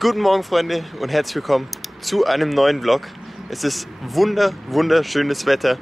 Guten Morgen Freunde und herzlich willkommen zu einem neuen Vlog. Es ist wunder, wunderschönes Wetter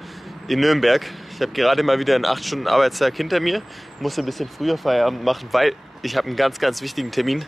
in Nürnberg. Ich habe gerade mal wieder einen 8 Stunden Arbeitstag hinter mir. Muss ein bisschen früher Feierabend machen, weil ich habe einen ganz, ganz wichtigen Termin.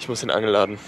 Ich muss den Angel laden.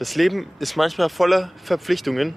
Das Leben ist manchmal voller Verpflichtungen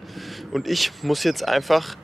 und ich muss jetzt einfach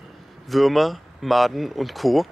Würmer, Maden und Co.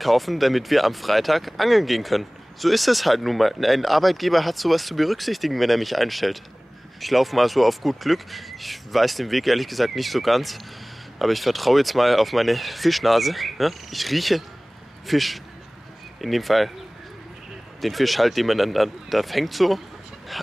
kaufen, damit wir am Freitag angeln gehen können. So ist es halt nun mal. Ein Arbeitgeber hat sowas zu berücksichtigen, wenn er mich einstellt. Ich laufe mal so auf gut Glück. Ich weiß den Weg ehrlich gesagt nicht so ganz. Aber ich vertraue jetzt mal auf meine Fischnase. Ich rieche Fisch. In dem Fall den Fisch halt, den man dann, dann da fängt so.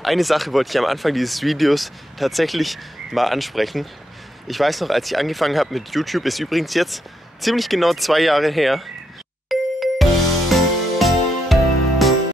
Eine Sache wollte ich am Anfang dieses Videos tatsächlich mal ansprechen. Ich weiß noch, als ich angefangen habe mit YouTube, ist übrigens jetzt ziemlich genau zwei Jahre her.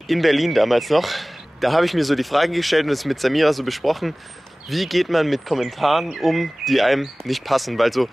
In Berlin damals noch. Da habe ich mir so die Frage gestellt und es mit Samira so besprochen, wie geht man mit Kommentaren um, die einem nicht passen. Weil so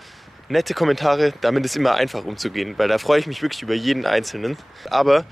nette Kommentare, damit ist immer einfach umzugehen, weil da freue ich mich wirklich über jeden einzelnen. Aber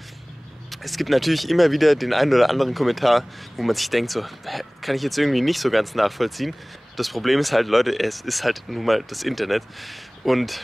es gibt natürlich immer wieder den einen oder anderen Kommentar, wo man sich denkt, so kann ich jetzt irgendwie nicht so ganz nachvollziehen. Das Problem ist halt, Leute, es ist halt nun mal das Internet. Und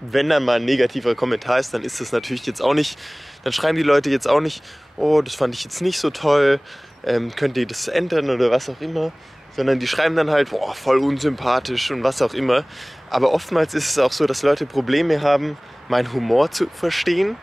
wenn dann mal ein negativer Kommentar ist, dann ist das natürlich jetzt auch nicht, dann schreiben die Leute jetzt auch nicht, oh, das fand ich jetzt nicht so toll, ähm, könnt ihr das ändern oder was auch immer, sondern die schreiben dann halt, boah, voll unsympathisch und was auch immer. Aber oftmals ist es auch so, dass Leute Probleme haben, meinen Humor zu verstehen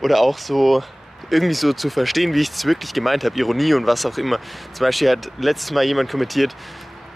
oder auch so irgendwie so zu verstehen, wie ich es wirklich gemeint habe, Ironie und was auch immer. Zum Beispiel hat letztes Mal jemand kommentiert,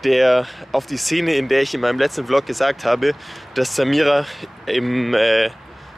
der auf die Szene, in der ich in meinem letzten Vlog gesagt habe, dass Samira im äh,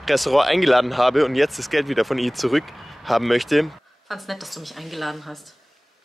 Restaurant eingeladen habe und jetzt das Geld wieder von ihr zurück haben möchte. Fand's nett, dass du mich eingeladen hast.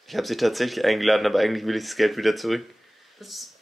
Ich habe sie tatsächlich eingeladen, aber eigentlich will ich das Geld wieder zurück. Das,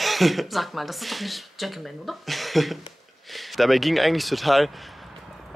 sag mal, das ist doch nicht Gentleman, oder? Dabei ging eigentlich total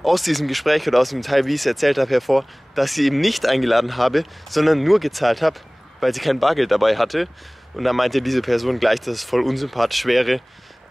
aus diesem Gespräch oder aus dem Teil, wie ich es erzählt habe, hervor, dass ich sie eben nicht eingeladen habe, sondern nur gezahlt habe, weil sie kein Bargeld dabei hatte. Und dann meinte diese Person gleich, dass es voll unsympathisch wäre,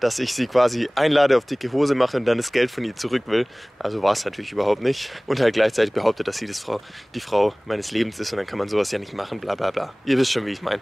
dass ich sie quasi einlade, auf dicke Hose mache und dann das Geld von ihr zurück will. Also war es natürlich überhaupt nicht. Und halt gleichzeitig behauptet, dass sie das Frau, die Frau meines Lebens ist und dann kann man sowas ja nicht machen, bla bla bla. Ihr wisst schon, wie ich meine.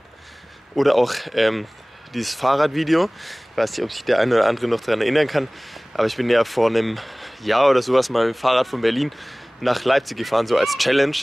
Oder auch ähm, dieses Fahrradvideo. Ich weiß nicht, ob sich der eine oder andere noch daran erinnern kann, aber ich bin ja vor einem Jahr oder sowas mal mit dem Fahrrad von Berlin nach Leipzig gefahren, so als Challenge.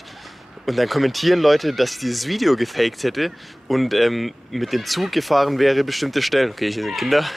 Und dann kommentieren Leute, dass ich dieses Video gefaked hätte und ähm, mit dem Zug gefahren wäre, bestimmte Stellen. Okay, hier sind Kinder.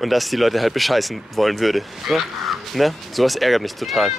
Und dass die Leute halt bescheißen wollen würde. So, ne? Sowas ärgert mich total.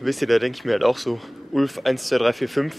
Wisst ihr, da denke ich mir halt auch so, Ulf 1, 2, 3, 4, 5,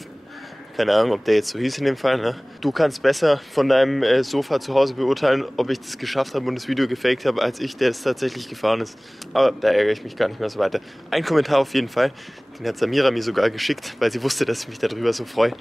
keine Ahnung, ob der jetzt so hieß in dem Fall. Ne? Du kannst besser von deinem äh, Sofa zu Hause beurteilen, ob ich das geschafft habe und das Video gefaked habe, als ich, der es tatsächlich gefahren ist. Aber da ärgere ich mich gar nicht mehr so weiter. Ein Kommentar auf jeden Fall, den hat Samira mir sogar geschickt, weil sie wusste, dass ich mich darüber so freue,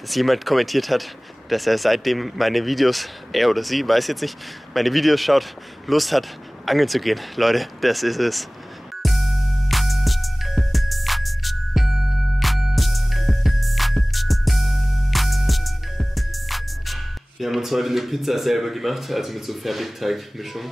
dass jemand kommentiert hat, dass er seitdem meine Videos, er oder sie, weiß jetzt nicht, meine Videos schaut, Lust hat, angeln zu gehen. Leute, das ist es. Wir haben uns heute eine Pizza selber gemacht, also mit so Fertigteigmischung.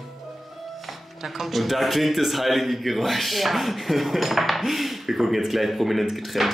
Da kommt. Und da klingt das heilige Geräusch. Ja. Wir gucken jetzt gleich prominent getrennt.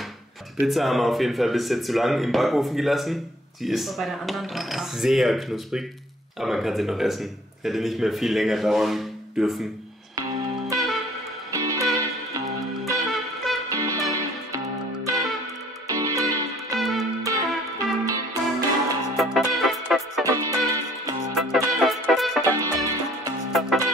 Die Pizza haben wir auf jeden Fall bis jetzt zu lang im Backofen gelassen. Sie So ist bei der anderen drauf achten. sehr knusprig, aber man kann sie noch essen. Hätte nicht mehr viel länger dauern dürfen.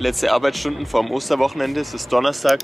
Letzte Arbeitsstunden vor dem Osterwochenende, es ist Donnerstag.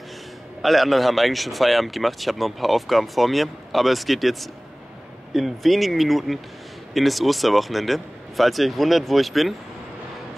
Alle anderen haben eigentlich schon Feierabend gemacht. Ich habe noch ein paar Aufgaben vor mir. Aber es geht jetzt in wenigen Minuten in das Osterwochenende. Falls ihr euch wundert, wo ich bin,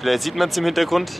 vielleicht sieht man es im Hintergrund.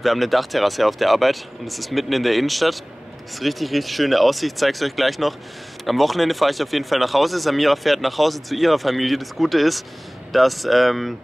Wir haben eine Dachterrasse auf der Arbeit und es ist mitten in der Innenstadt. Es ist richtig, richtig schöne Aussicht, ich zeige es euch gleich noch. Am Wochenende fahre ich auf jeden Fall nach Hause. Samira fährt nach Hause zu ihrer Familie. Das Gute ist, dass ähm,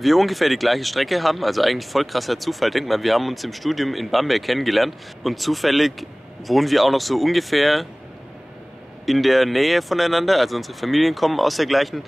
wir ungefähr die gleiche Strecke haben. Also eigentlich voll krasser Zufall. Denkt mal, wir haben uns im Studium in Bamberg kennengelernt und zufällig wohnen wir auch noch so ungefähr in der Nähe voneinander. Also unsere Familien kommen aus der gleichen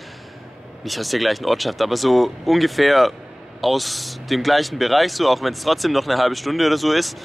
nicht aus der gleichen Ortschaft, aber so ungefähr aus dem gleichen Bereich, so auch wenn es trotzdem noch eine halbe Stunde oder so ist.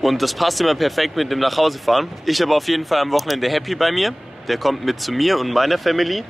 Und das passt immer perfekt mit dem Nachhausefahren. Ich habe auf jeden Fall am Wochenende Happy bei mir. Der kommt mit zu mir und meiner Family.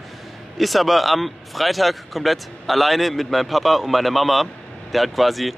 Ist aber am Freitag komplett alleine mit meinem Papa und meiner Mama. Der hat quasi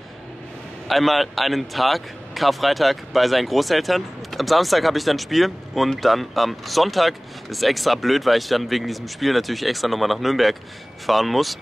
einmal einen Tag, Karfreitag, bei seinen Großeltern. Am Samstag habe ich dann Spiel und dann am Sonntag das ist extra blöd, weil ich dann wegen diesem Spiel natürlich extra nochmal nach Nürnberg fahren muss.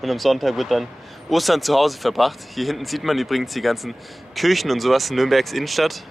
Und am Sonntag wird dann Ostern zu Hause verbracht. Hier hinten sieht man übrigens die ganzen Kirchen und sowas in Nürnbergs Innenstadt.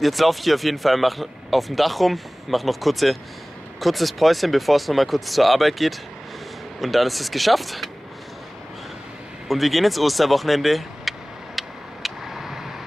Jetzt laufe ich hier auf jeden Fall mach auf dem Dach rum, mache noch kurze, kurzes Päuschen, bevor es nochmal kurz zur Arbeit geht. Und dann ist es geschafft. Und wir gehen ins Osterwochenende.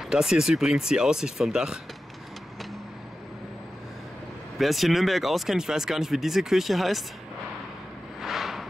Das hier ist übrigens die Aussicht vom Dach. Wer sich in Nürnberg auskennt, ich weiß gar nicht, wie diese Kirche heißt.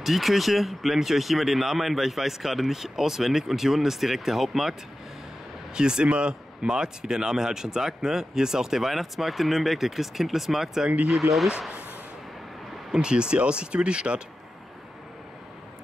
Die Kirche blende ich euch hier mal den Namen ein, weil ich weiß gerade nicht auswendig. Und hier unten ist direkt der Hauptmarkt. Hier ist immer Markt, wie der Name halt schon sagt. Ne? Hier ist auch der Weihnachtsmarkt in Nürnberg, der Christkindlesmarkt, sagen die hier, glaube ich. Und hier ist die Aussicht über die Stadt.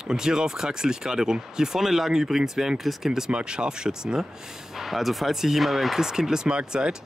Und hierauf kraxel ich gerade rum. Hier vorne lagen übrigens während Christkindlesmarkt Scharfschützen. Ne? Also falls ihr hier mal beim Christkindlesmarkt seid,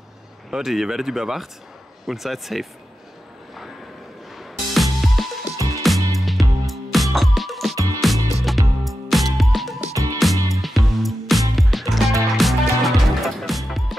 Leute, ihr werdet überwacht und seid safe.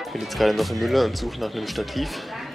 Ich bin jetzt gerade noch im Müller und suche nach einem Stativ,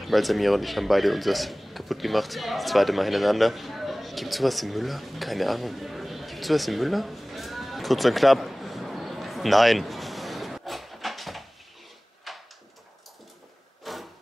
weil Samira und ich haben beide unseres kaputt gemacht. Das zweite Mal hintereinander. Gibt es sowas im Müller? Keine Ahnung. Gibt es sowas im Müller? Kurz und knapp. Nein.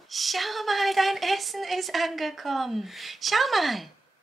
Schau mal, dein Essen ist angekommen. Schau mal.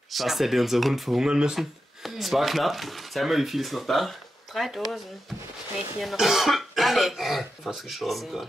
Schau. Fast hätte unser Hund verhungern müssen. Es war knapp. Zeig mal, wie viel ist noch da? Drei Dosen. Nee, hier noch. Ah, nee. Fast gestorben gerade.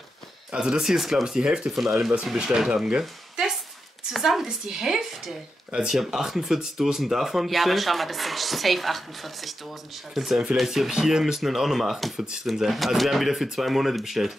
Also das hier ist, glaube ich, die Hälfte von allem, was wir bestellt haben, gell? Das zusammen ist die Hälfte. Also ich habe 48 Dosen davon Ja, aber bestellt. schau mal, das sind safe 48 Dosen, Schatz. Könnte sein, vielleicht hier, hier müssen dann auch nochmal 48 drin sein. Also wir haben wieder für zwei Monate bestellt.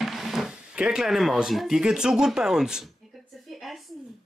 Gell, kleine Mausi? Dir geht's so gut bei uns. Hier gibt's so viel Essen.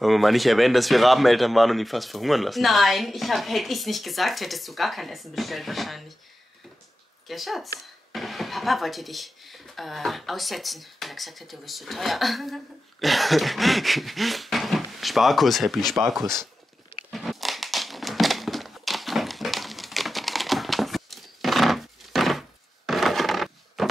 Wollen wir mal nicht erwähnen, dass wir Rabeneltern waren und ihn fast verhungern lassen. Nein, ich hab, hätte ich nicht gesagt, hättest du gar kein Essen bestellt wahrscheinlich. Gell, Schatz? Papa wollte dich äh, aussetzen, weil er gesagt hat, du bist zu teuer. Sparkurs, Happy, Sparkurs.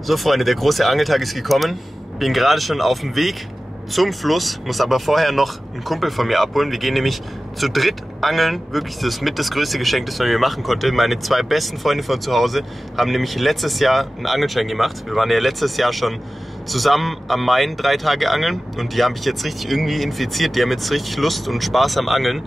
So Freunde, der große Angeltag ist gekommen. Bin gerade schon auf dem Weg zum Fluss, muss aber vorher noch einen Kumpel von mir abholen. Wir gehen nämlich zu dritt angeln. Wirklich das mit das größte Geschenk, das man mir machen konnte. Meine zwei besten Freunde von zu Hause haben nämlich letztes Jahr einen Angelschein gemacht. Wir waren ja letztes Jahr schon zusammen am Main drei Tage angeln und die haben mich jetzt richtig irgendwie infiziert. Die haben jetzt richtig Lust und Spaß am Angeln.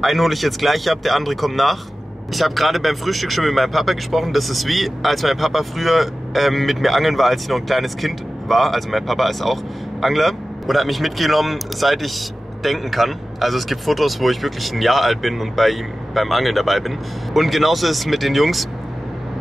Einen hole ich jetzt gleich ab, der andere kommt nach. Ich habe gerade beim Frühstück schon mit meinem Papa gesprochen. Das ist wie, als mein Papa früher ähm, mit mir angeln war, als ich noch ein kleines Kind war. Also mein Papa ist auch Angler und hat mich mitgenommen, seit ich denken kann. Also es gibt Fotos, wo ich wirklich ein Jahr alt bin und bei ihm beim Angeln dabei bin. Und genauso ist es mit den Jungs.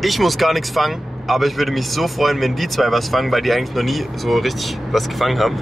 Ich muss gar nichts fangen, aber ich würde mich so freuen, wenn die zwei was fangen, weil die eigentlich noch nie so richtig was gefangen haben.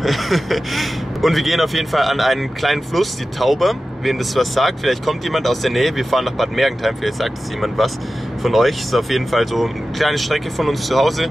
und wir gehen auf jeden Fall an einen kleinen Fluss, die Tauber. Wem das was sagt, vielleicht kommt jemand aus der Nähe. Wir fahren nach Bad Mergentheim, vielleicht sagt es jemand was von euch. Ist auf jeden Fall so eine kleine Strecke von uns zu Hause.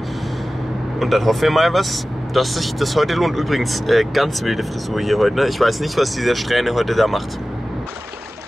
Und dann hoffen wir mal was, dass sich das heute lohnt. Übrigens, äh, ganz wilde Frisur hier heute. Ne? Ich weiß nicht, was dieser Strähne heute da macht.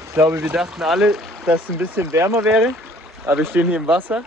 Ich glaube, wir dachten alle, dass es ein bisschen wärmer wäre. Aber wir stehen hier im Wasser.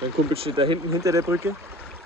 Mein Kumpel steht da hinten hinter der Brücke.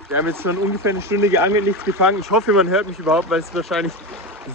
Wir haben jetzt schon ungefähr eine Stunde geangelt, nichts gefangen. Ich hoffe, man hört mich überhaupt, weil es wahrscheinlich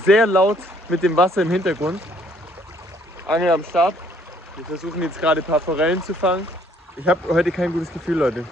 sehr laut mit dem Wasser im Hintergrund. Angel am Start. Wir versuchen jetzt gerade ein paar Forellen zu fangen. Ich habe heute kein gutes Gefühl, Leute.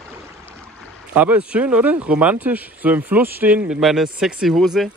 Aber ist schön, oder? Romantisch. So im Fluss stehen mit meiner sexy Hose.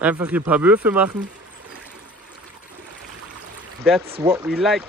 Einfach hier ein paar Würfe machen. That's what we like.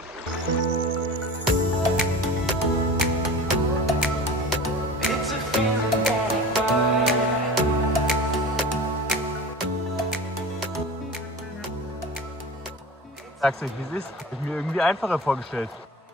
Sag's euch, wie es ist. Hab ich mir irgendwie einfacher vorgestellt.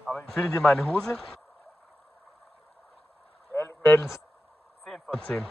Aber findet ihr meine Hose? Mädels, 10 von 10.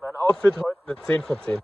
Mein Outfit heute eine 10 von 10.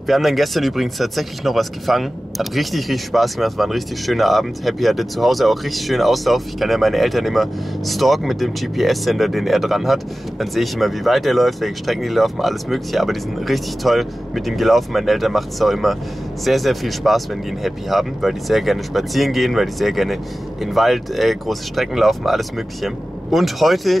Wir haben dann gestern übrigens tatsächlich noch was gefangen. Hat richtig, richtig Spaß gemacht. War ein richtig schöner Abend. Happy hatte zu Hause auch richtig schönen Auslauf. Ich kann ja meine Eltern immer stalken mit dem GPS-Sender, den er dran hat. Dann sehe ich immer, wie weit er läuft, welche Strecken die laufen, alles Mögliche. Aber die sind richtig toll mit ihm gelaufen. Meinen Eltern macht es auch immer sehr, sehr viel Spaß, wenn die ihn Happy haben, weil die sehr gerne spazieren gehen, weil die sehr gerne in den Wald äh, große Strecken laufen, alles Mögliche. Und heute,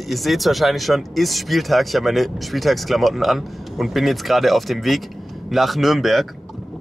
ihr seht es wahrscheinlich schon, ist Spieltag. Ich habe meine Spieltagsklamotten an und bin jetzt gerade auf dem Weg nach Nürnberg.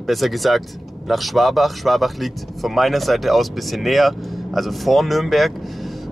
Besser gesagt nach Schwabach. Schwabach liegt von meiner Seite aus ein bisschen näher, also vor Nürnberg.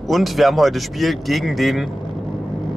Und wir haben heute Spiel gegen den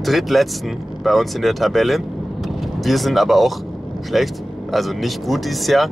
drittletzten bei uns in der Tabelle. Wir sind aber auch schlecht, also nicht gut dieses Jahr.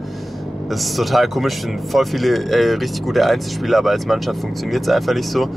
Das ist total komisch, sind voll viele äh, richtig gute Einzelspieler, aber als Mannschaft funktioniert es einfach nicht so.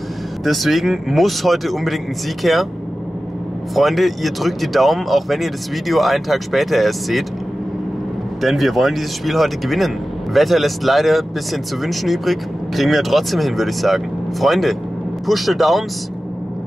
Deswegen muss heute unbedingt ein Sieg her. Freunde, ihr drückt die Daumen, auch wenn ihr das Video einen Tag später erst seht. Denn wir wollen dieses Spiel heute gewinnen. Wetter lässt leider ein bisschen zu wünschen übrig. Kriegen wir trotzdem hin, würde ich sagen. Freunde, push the downs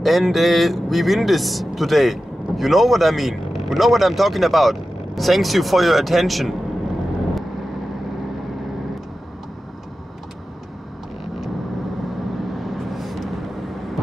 and uh, we win this today. You know what I mean. You know what I'm talking about. Thanks you for your attention.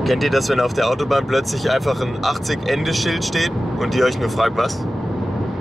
Kennt ihr das, wenn auf der Autobahn plötzlich einfach ein 80-Ende-Schild steht und die euch nur fragt, was?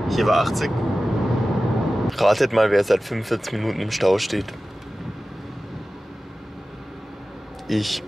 Hier war 80. Ratet mal, wer seit 45 Minuten im Stau steht. Ich.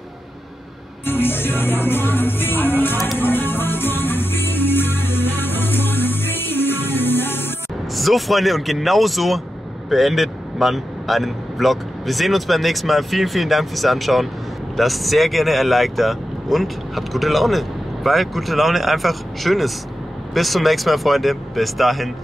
So, Freunde, und genau so beendet man einen Vlog. Wir sehen uns beim nächsten Mal. Vielen, vielen Dank fürs Anschauen. Lasst sehr gerne ein Like da und habt gute Laune, weil gute Laune einfach schön ist. Bis zum nächsten Mal, Freunde. Bis dahin.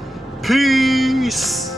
Peace!